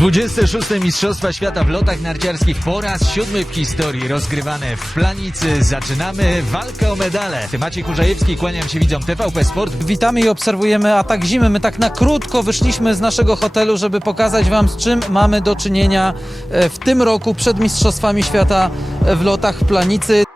26. Mistrzostwa Świata w lotach narciarskich po raz siódmy w historii rozgrywane w Planicy. Zaczynamy walkę o medale. Maciej Kurzajewski, kłaniam się widzom TVP Sport. Witamy i obserwujemy atak zimy. My tak na krótko wyszliśmy z naszego hotelu, żeby pokazać Wam, z czym mamy do czynienia e, w tym roku przed Mistrzostwami Świata w lotach w Planicy.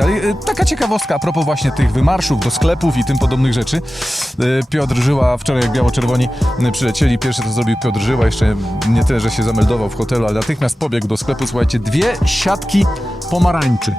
Dalej, e, Taka ciekawostka a propos właśnie tych wymarszów do sklepów i tym podobnych rzeczy. E, Piotr Żyła, wczoraj jak biało-czerwoni e, przylecieli, pierwsze to zrobił Piotr Żyła, jeszcze nie tyle, że się zameldował w hotelu, ale natychmiast pobiegł do sklepu, słuchajcie, dwie siatki pomarańczy.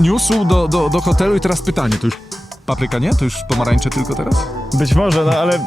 Niósł do, do, do hotelu i teraz pytanie, to już papryka nie? To już pomarańcze tylko teraz? Być może, no ale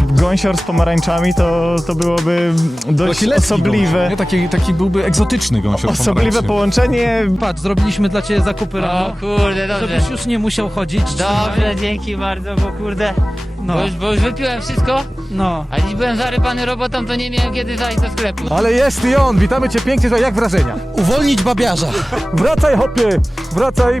gąsior z pomarańczami to, to byłoby dość Taki osobliwe, gąsior, nie? Taki, taki byłby egzotyczny gąsior osobliwe pomarańczy. połączenie. Patrz, zrobiliśmy dla Ciebie zakupy O rano, kurde, dobrze. żebyś już nie musiał chodzić. Dobrze, dzięki bardzo, bo kurde. No, Bo, już, bo już wypiłem wszystko, no. a dziś byłem zarypany robotą, to nie miałem kiedy zajść do sklepu. Ale jest i on, witamy cię pięknie, to jak wrażenia? Uwolnić babiarza. Wracaj hopie, wracaj,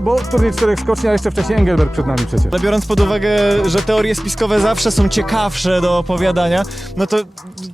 bo turniej czterech skoczni, a jeszcze wcześniej Engelberg przed nami przecież. Ale biorąc pod uwagę, że teorie spiskowe zawsze są ciekawsze do opowiadania, no to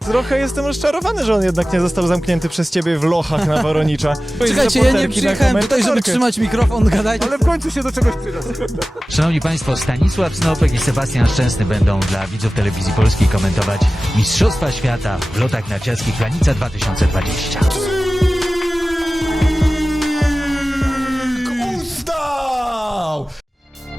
trochę jestem rozczarowany, że on jednak nie został zamknięty przez ciebie w lochach na Woronicza. Czekajcie, ja nie przyjechałem tutaj, żeby trzymać mikrofon, gadać. Ale w końcu się do czegoś przyda. Szanowni Państwo, Stanisław Snopek i Sebastian Szczęsny będą dla widzów telewizji polskiej komentować Mistrzostwa Świata w lotach narciarskich Planica 2020.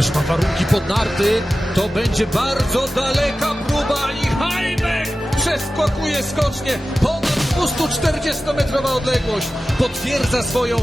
Ależ ma warunki pod narty. To będzie bardzo daleka próba i Hajmek przeskakuje skocznie. Ponad 240-metrowa odległość. Potwierdza swoją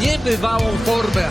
niebywałą formę.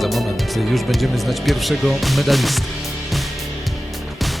Za moment już będziemy znać pierwszego medalistę.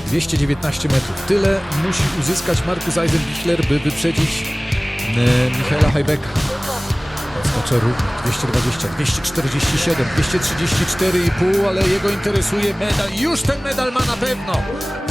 219 metrów. Tyle musi uzyskać Markus Eisenbichler, by wyprzedzić e, Michaela Hajbeka. Równo 220, 247, 234,5, ale jego interesuje medal. Już ten medal ma na pewno.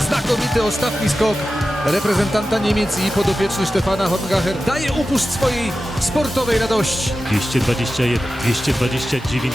Znakomity ostatni skok reprezentanta Niemiec i podopieczny Stefana Horngacher daje upuszcz swojej sportowej radości. 221, 229,5,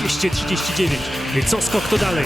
239. Co skok to dalej?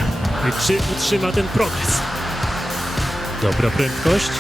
Czy utrzyma ten progres? Dobra prędkość.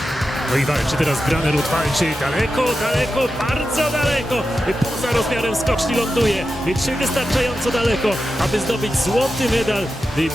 No i walczy teraz Granerud, walczy daleko, daleko, bardzo daleko. Poza rozmiarem skoczni ląduje. Czy wystarczająco daleko, aby zdobyć złoty medal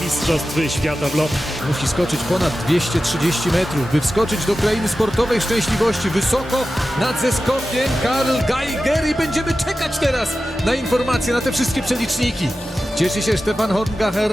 Mistrzostw Świata w lotach? Musi skoczyć ponad 230 metrów, by wskoczyć do krainy sportowej szczęśliwości. Wysoko nad zeskokiem Karl Geiger i będziemy czekać teraz na informacje, na te wszystkie przeliczniki. Cieszy się Stefan Horngacher.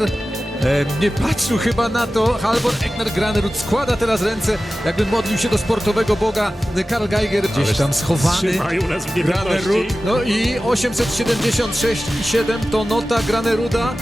E, nie patrzył chyba na to. Halvor Egner Granerud składa teraz ręce, jakby modlił się do sportowego boga. Karl Geiger gdzieś tam schowany. Nas w. Granerud, no i 876,7 to nota Graneruda,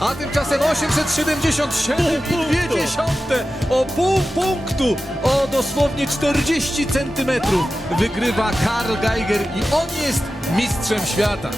a tymczasem 877 i dwie dziesiąte o pół punktu, o dosłownie 40 centymetrów wygrywa Karl Geiger i on jest mistrzem świata.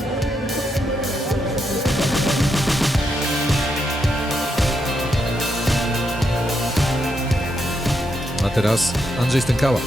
Teraz Andrzej Stękała.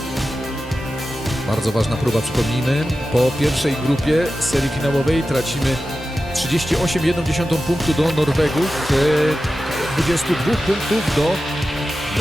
Bardzo ważna próba, przypomnijmy. Po pierwszej grupie serii finałowej tracimy 38,1 punktu do Norwegów, e, 22 punktów do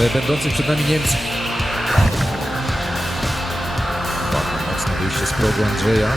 e, będących przed nami Niemców. Bardzo mocne wyjście z progu Andrzeja.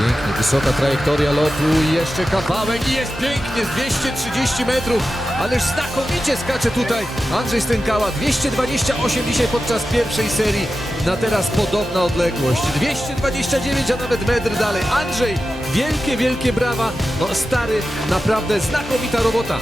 Pięknie, wysoka trajektoria lotu i jeszcze kawałek i jest pięknie, z 230 metrów. Ależ znakomicie skacze tutaj Andrzej Stękała. 228 dzisiaj podczas pierwszej serii. Na teraz podobna odległość. 229, a nawet metr dalej. Andrzej, wielkie, wielkie brawa. No stary, naprawdę znakomita robota.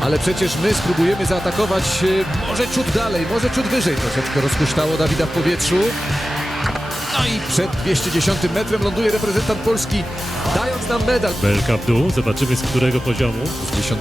Ale przecież my spróbujemy zaatakować e, może ciut dalej, może ciut wyżej. Troszeczkę rozhuśtało Dawida w powietrzu. No i przed 210 metrem ląduje reprezentant Polski, dając nam medal. Belka w dół, zobaczymy z którego poziomu. Z 10.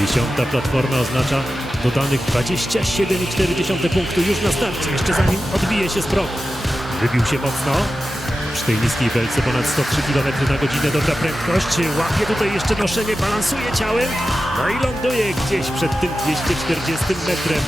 Dziesiąta platforma oznacza dodanych 27,4 punktu już na starcie, jeszcze zanim odbije się z progu. Wybił się mocno. Przy tej niskiej belce ponad 103 km na godzinę, dobra prędkość. Łapie tutaj jeszcze noszenie, balansuje ciałem. No i ląduje gdzieś przed tym 240 metrem.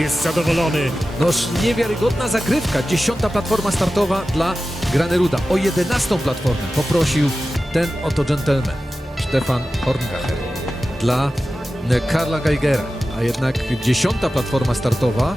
Jest zadowolony. Noż niewiarygodna zagrywka. Dziesiąta platforma startowa dla Graneruda. O 11 platformę poprosił ten oto gentleman, Stefan Horngacher, dla Karla Geigera. a jednak dziesiąta platforma startowa.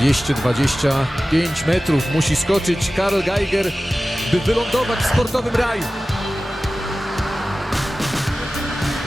225 metrów musi skoczyć Karl Geiger, by wylądować w sportowym raju.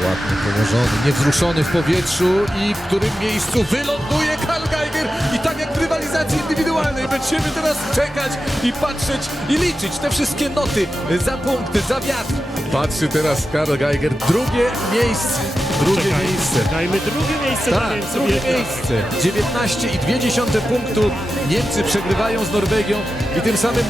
Ładnie położony, niewzruszony w powietrzu i w którym miejscu wyląduje Karl Geiger i tak jak w rywalizacji indywidualnej będziemy teraz czekać i patrzeć i liczyć te wszystkie noty za punkty, za wiatr. Patrzy teraz Karl Geiger, drugie miejsce, drugie Czekaj, miejsce. Dajmy drugie miejsce dla Tak, Niemców drugie miejsce. 19,2 punktu. Niemcy przegrywają z Norwegią i tym samym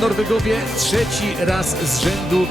Norwegowie trzeci raz z rzędu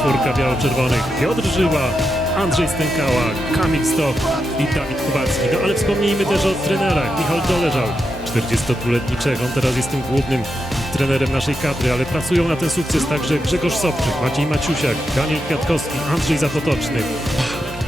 czwórka biało-czerwonych. Piotr Żyła, Andrzej Stękała, Kamil Stok i Dawid Kowalski. No ale wspomnijmy też o trenerach. Michał Doleżał, 42-letni Czech. On teraz jest tym głównym trenerem naszej kadry, ale pracują na ten sukces także Grzegorz Sobczyk, Maciej Maciusiak, Daniel Kwiatkowski, Andrzej Zapotoczny.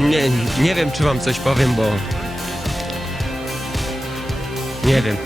Nie, nie wiem, czy wam coś powiem, bo... Nie wiem.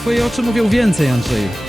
Twoje oczy mówią więcej, Andrzeju.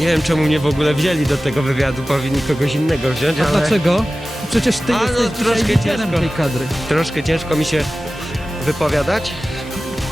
Nie wiem, czemu mnie w ogóle wzięli do tego wywiadu. Powinni kogoś innego wziąć, A ale dlaczego? Przecież ty A, no, jesteś troszkę dzisiaj liderem ciężko. tej kadry. troszkę ciężko mi się wypowiadać.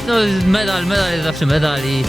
No medal, medal jest zawsze medal i,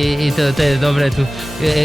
i, i to, to jest dobre tu.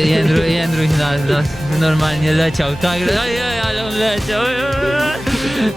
Jędru, Jędruś nas, nas normalnie leciał, tak? Ojej, ale on leciał.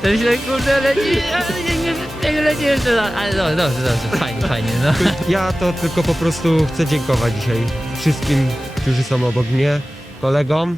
To źle kurde leci, ale nie, nie, nie leci jeszcze. Ale dobrze, dobrze, dobrze, fajnie, fajnie, no. Ja to tylko po prostu chcę dziękować dzisiaj wszystkim, którzy są obok mnie, kolegom.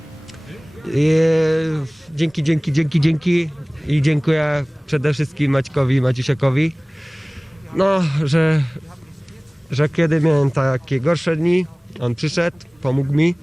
I, dzięki, dzięki, dzięki, dzięki. I dziękuję przede wszystkim Maćkowi i Maciusiakowi. No, że, że kiedy miałem takie gorsze dni, on przyszedł, pomógł mi.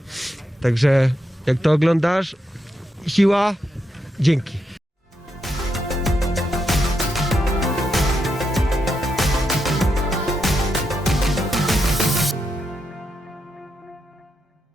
Także jak to oglądasz, siła, dzięki.